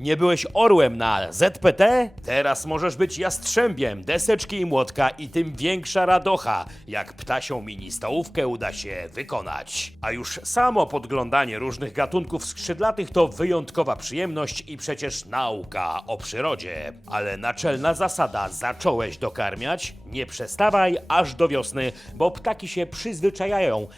Nie byłeś orłem na ZPT? Teraz możesz być jastrzębiem, deseczki i młotka i tym większa radocha, jak ptasią mini stołówkę uda się wykonać. A już samo podglądanie różnych gatunków skrzydlatych to wyjątkowa przyjemność i przecież nauka o przyrodzie. Ale naczelna zasada zacząłeś dokarmiać? Nie przestawaj aż do wiosny, bo ptaki się przyzwyczajają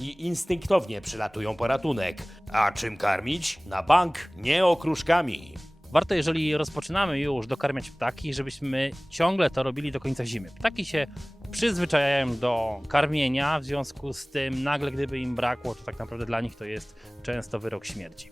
i instynktownie przylatują po ratunek. A czym karmić? Na bank, nie okruszkami. Warto, jeżeli rozpoczynamy już dokarmiać ptaki, żebyśmy ciągle to robili do końca zimy. Ptaki się przyzwyczajają do karmienia, w związku z tym nagle gdyby im brakło, to tak naprawdę dla nich to jest często wyrok śmierci.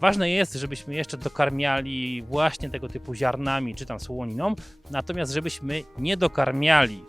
Ważne jest, żebyśmy jeszcze dokarmiali właśnie tego typu ziarnami czy tam słoniną, natomiast żebyśmy nie dokarmiali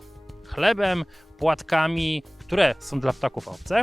chlebem, płatkami, które są dla ptaków obce.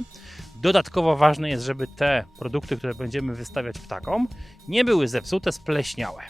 Dodatkowo ważne jest, żeby te produkty, które będziemy wystawiać ptakom, nie były zepsute, spleśniałe.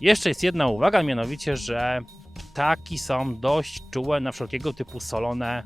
Jeszcze jest jedna uwaga, mianowicie, że ptaki są dość czułe na wszelkiego typu solone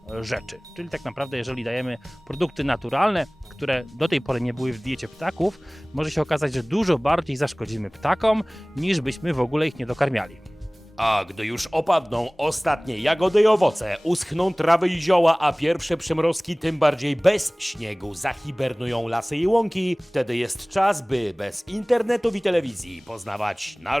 rzeczy. Czyli tak naprawdę, jeżeli dajemy produkty naturalne, które do tej pory nie były w diecie ptaków, może się okazać, że dużo bardziej zaszkodzimy ptakom, niż byśmy w ogóle ich nie dokarmiali. A gdy już opadną ostatnie jagody i owoce, uschną trawy i zioła, a pierwsze przymrozki tym bardziej bez śniegu zahibernują lasy i łąki, wtedy jest czas, by bez internetów i telewizji poznawać na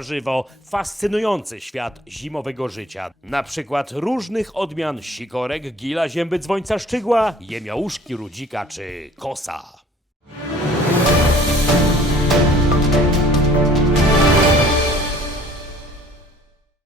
żywo fascynujący świat zimowego życia. Na przykład różnych odmian sikorek, gila, zięby, dzwońca, szczygła, jemiałuszki, rudzika czy kosa.